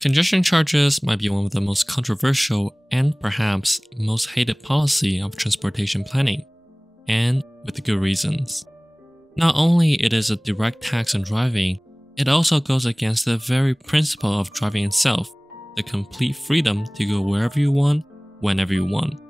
Congestion charges might be one of the most controversial and perhaps most hated policy of transportation planning, and with good reasons. Not only it is a direct tax on driving, it also goes against the very principle of driving itself, the complete freedom to go wherever you want, whenever you want.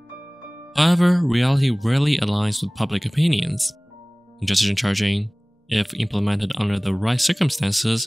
However, reality rarely aligns with public opinions. Congestion charging, if implemented under the right circumstances,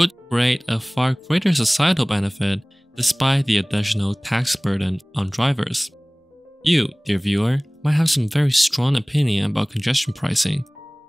would create a far greater societal benefit despite the additional tax burden on drivers. You, dear viewer, might have some very strong opinion about congestion pricing,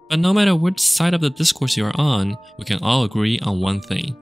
but no matter which side of the discourse you are on, we can all agree on one thing.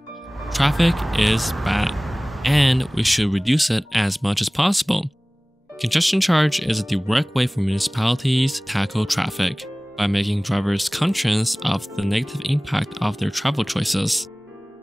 Traffic is bad, and we should reduce it as much as possible. Congestion charge is a direct way for municipalities to tackle traffic by making drivers conscious of the negative impact of their travel choices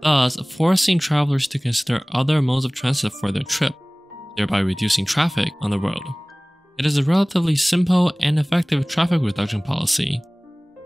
thus forcing travelers to consider other modes of transit for their trip, thereby reducing traffic on the road. It is a relatively simple and effective traffic reduction policy.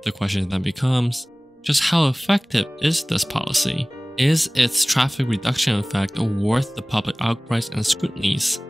The question then becomes just how effective is this policy? Is its traffic reduction effect worth the public outcries and scrutinies?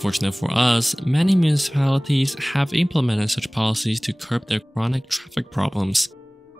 Fortunate for us, many municipalities have implemented such policies to curb their chronic traffic problems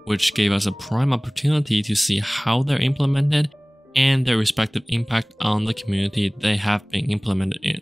which gave us a prime opportunity to see how they're implemented and their respective impact on the community they have been implemented in.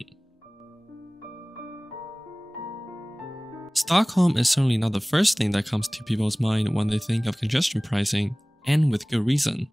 Stockholm is certainly not the first thing that comes to people's mind when they think of congestion pricing, and with good reason.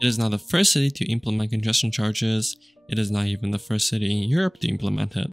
It is not the first city to implement congestion charges, it is not even the first city in Europe to implement it.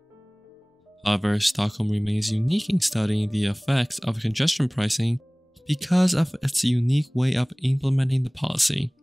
However, Stockholm remains unique in studying the effects of congestion pricing because of its unique way of implementing the policy.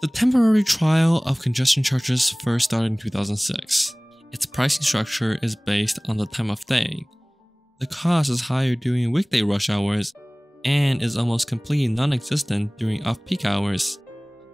The temporary trial of congestion charges first started in 2006. Its pricing structure is based on the time of day. The cost is higher during weekday rush hours and is almost completely non-existent during off-peak hours.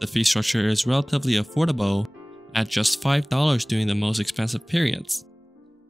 The fee structure is relatively affordable at just $5 during the most expensive periods.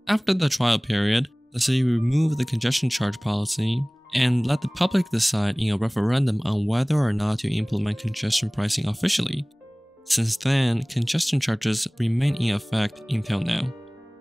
After the trial period, the city removed the congestion charge policy and let the public decide in a referendum on whether or not to implement congestion pricing officially. Since then, congestion charges remain in effect until now.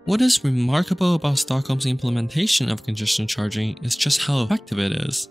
What is remarkable about Stockholm's implementation of congestion charging is just how effective it is.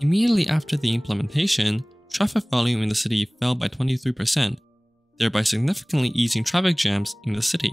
Immediately after the implementation, traffic volume in the city fell by 23%, thereby significantly easing traffic jams in the city.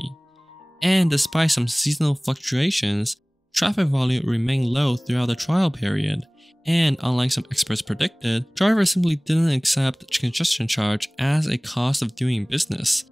And despite some seasonal fluctuations, Traffic volume remained low throughout the trial period, and unlike some experts predicted, drivers simply didn't accept congestion charge as a cost of doing business.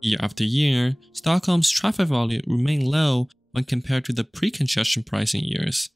Year after year, Stockholm's traffic volume remained low when compared to the pre-congestion pricing years.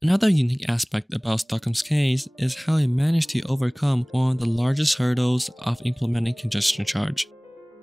Another unique aspect about Stockholm's case is how it managed to overcome one of the largest hurdles of implementing congestion charge,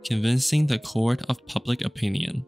convincing the court of public opinion.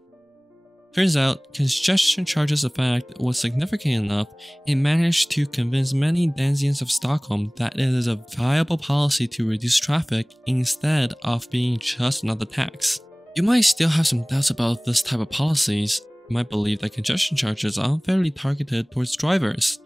Turns out, congestion charges effect was significant enough, it managed to convince many denizens of Stockholm that it is a viable policy to reduce traffic instead of being just another tax. You might still have some doubts about this type of policies. You might believe that congestion charges are unfairly targeted towards drivers.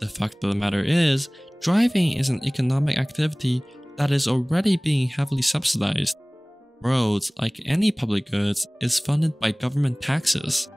The fact of the matter is, driving is an economic activity that is already being heavily subsidized roads, like any public goods, is funded by government taxes.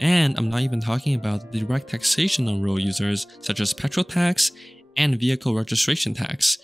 And I'm not even talking about direct taxation on road users, such as petrol tax and vehicle registration tax.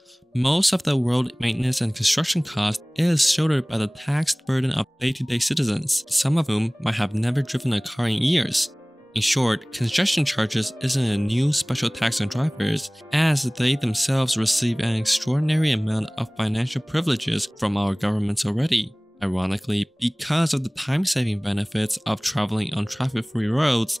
Most of the road maintenance and construction cost is shouldered by the taxed burden of day to day citizens, some of whom might have never driven a car in years. In short, congestion charges isn't a new special tax on drivers, as they themselves receive an extraordinary amount of financial privileges from our governments already. Ironically, because of the time-saving benefits of traveling on traffic-free roads,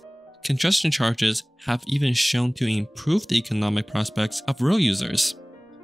congestion charges have even shown to improve the economic prospects of road users.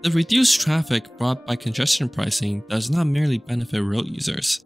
The reduced traffic brought by congestion pricing does not merely benefit road users.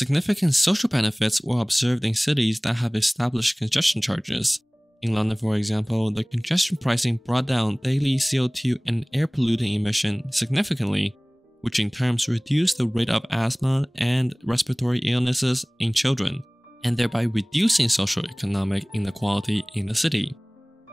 Significant social benefits were observed in cities that have established congestion charges. In London, for example, the congestion pricing brought down daily CO2 and air polluting emission significantly, which in turn reduced the rate of asthma and respiratory illnesses in children, and thereby reducing socio-economic inequality in the city.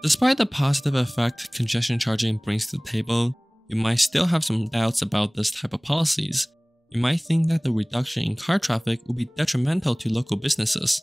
Despite the positive effect congestion charging brings to the table, you might still have some doubts about this type of policies, you might think that the reduction in car traffic would be detrimental to local businesses.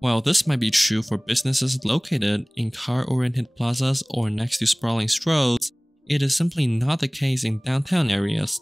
While this might be true for businesses located in car-oriented plazas or next to sprawling roads, it is simply not the case in downtown areas.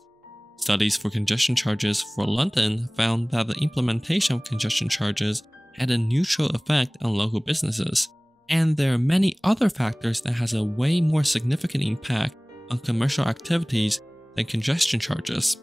Studies for congestion charges for London found that the implementation of congestion charges had a neutral effect on local businesses, and there are many other factors that has a way more significant impact on commercial activities than congestion charges.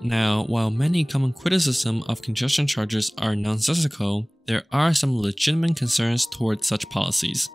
Now, while many common criticism of congestion charges are nonsensical, there are some legitimate concerns towards such policies.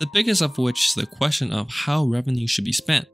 The biggest of which is the question of how revenue should be spent.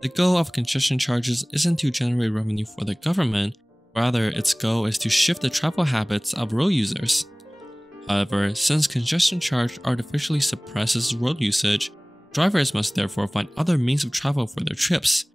The goal of congestion charges isn't to generate revenue for the government, rather its goal is to shift the travel habits of road users. However, since congestion charge artificially suppresses road usage, drivers must therefore find other means of travel for their trips.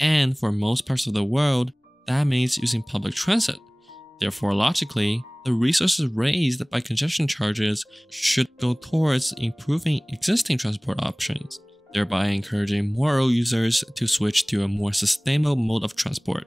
And for most parts of the world, that means using public transit. Therefore, logically, the resources raised by congestion charges should go towards improving existing transport options, thereby encouraging more users to switch to a more sustainable mode of transport.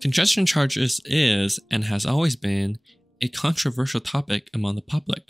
Congestion charges is, and has always been, a controversial topic among the public.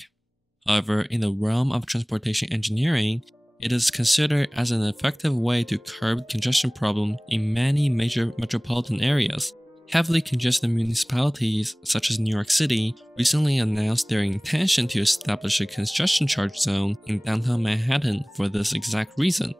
However, in the realm of transportation engineering, it is considered as an effective way to curb congestion problem in many major metropolitan areas. Heavily congested municipalities such as New York City recently announced their intention to establish a congestion charge zone in downtown Manhattan for this exact reason.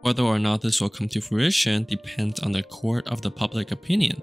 Whether or not this will come to fruition depends on the court of the public opinion.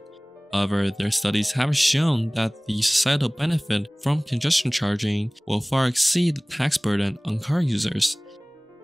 However, their studies have shown that the societal benefit from congestion charging will far exceed the tax burden on car users.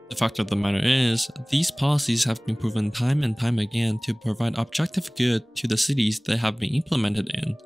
The fact of the matter is, these policies have been proven time and time again to provide objective good to the cities they have been implemented in.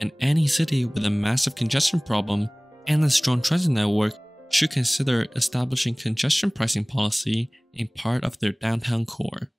And any city with a massive congestion problem and a strong transit network should consider establishing congestion pricing policy in part of their downtown core.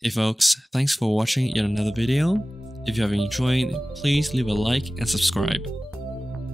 Hey folks, thanks for watching yet another video. If you have enjoyed, please leave a like and subscribe.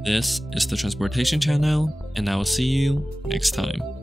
This is the Transportation Channel, and I will see you next time.